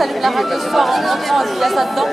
t'allumes la radio ce soir en rentrant il y a ça dedans.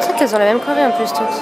C'est vrai qu'elles ont la même choré en plus toutes.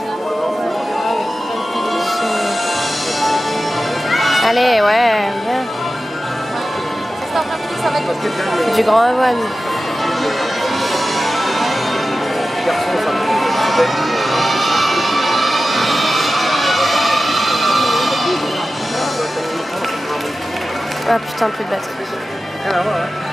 Allez, ouais, bien. Ça du grand avoine. Ah putain, plus de batterie.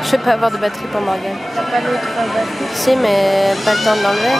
Je vais pas avoir de batterie pour Morgan. pas l'autre batterie? Si, mais pas le temps de l'enlever.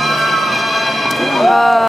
Ah.